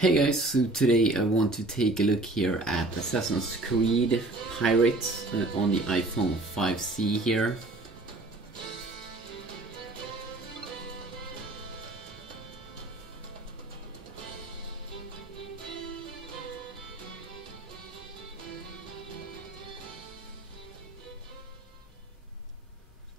Hey guys, so today I want to take a look here at Assassin's Creed Pirates uh, on the iPhone 5C here.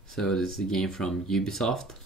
So this is a game from Ubisoft.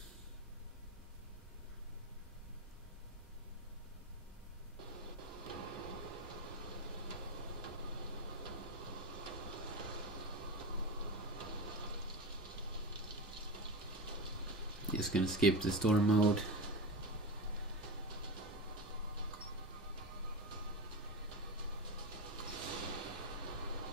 Just gonna skip the story mode.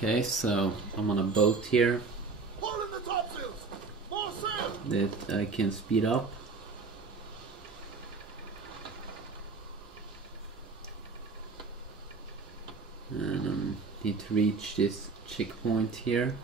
Okay, so I'm on a boat here Haul in the topsails! More sail! that I can speed up. And um, need to reach this checkpoint here.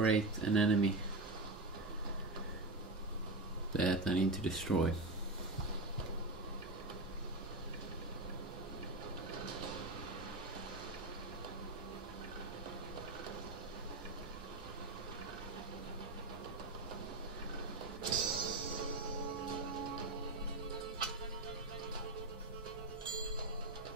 Great, an enemy that I need to destroy.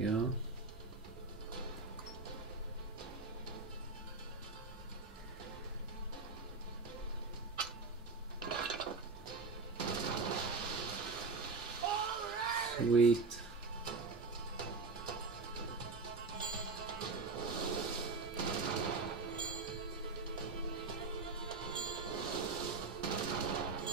Here we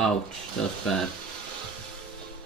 Ouch, that's bad.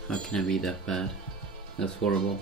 How can I be that bad? That's horrible.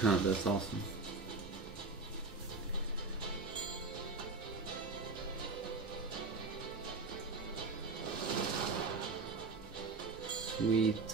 Huh, that's awesome. Sweet.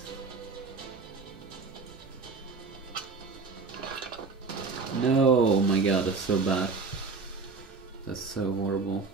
No, oh my god, that's so bad. That's so horrible.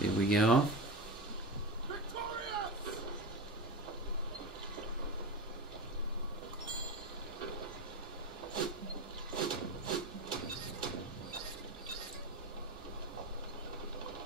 Here we go. Victorious!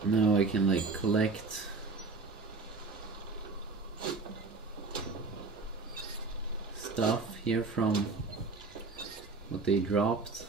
Now I can like collect stuff here from what they dropped.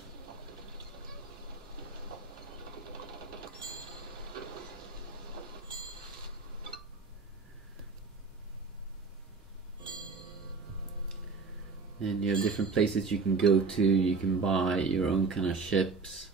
And you have different places you can go to. You can buy your own kind of ships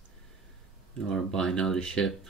or buy another ship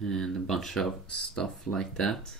and a bunch of stuff like that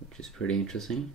which is pretty interesting.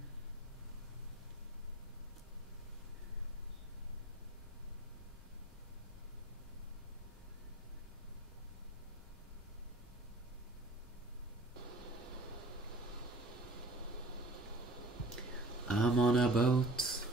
I'm on a boat.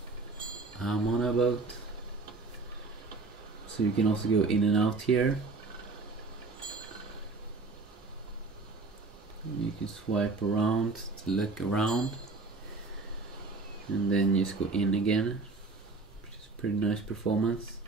I'm on a boat. So you can also go in and out here you can swipe around to look around and then just go in again which is pretty nice performance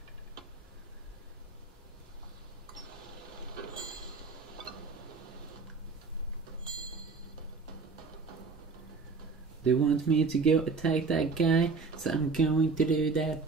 They want me to go attack that guy, so I'm going to do that.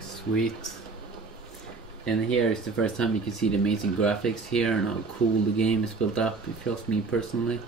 Sweet. And here is the first time you can see the amazing graphics here and how cool the game is built up, it feels me personally.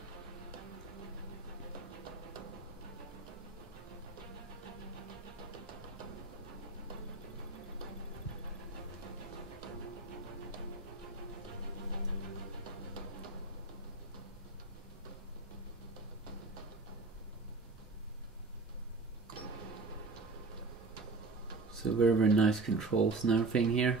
So very very nice controls and everything here.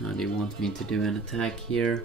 Now they want me to do an attack here.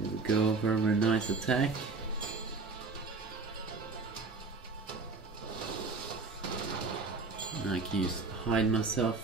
Here we go, very very nice attack. I can just hide myself.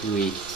Sweet.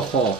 Ho.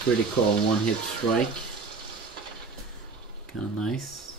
Critical one hit strike. Kinda nice.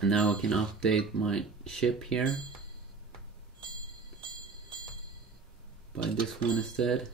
And now I can update my ship here. Buy this one instead.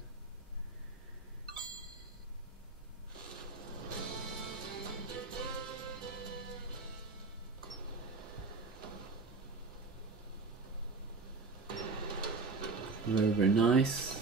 Very, very nice.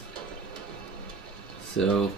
So,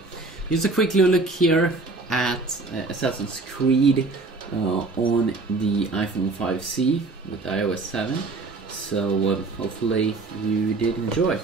just a quick little look here at uh, Assassin's Creed uh, on the iPhone 5C with iOS 7. So, uh, hopefully, you did enjoy.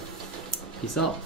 Peace out.